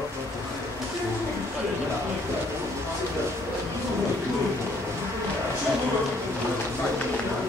Thank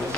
you.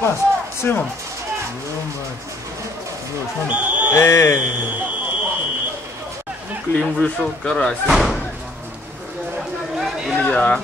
Пас, Симон. Эй, Ну, Клим вышел, Карасик. Илья.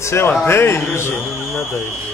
Симон, эй, иди, не надо иди.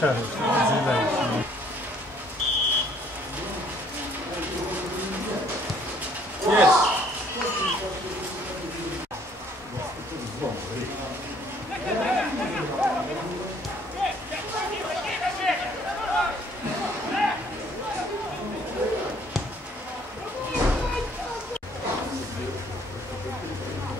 अच्छा है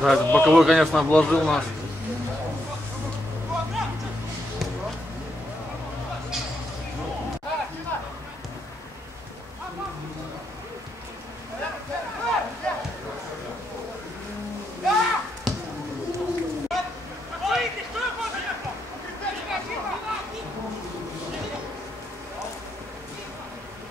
Да, этот боковой, конечно, обложил нас.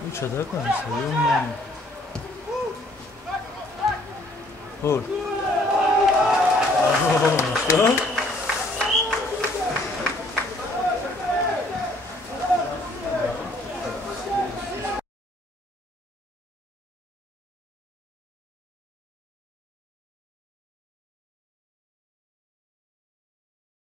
Ну что, да, свое мнение. Ой. 아,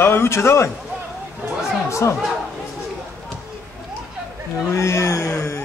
Давай, Уча, давай. Сам, сам. Ой.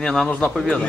Не-не, нам нужна победа.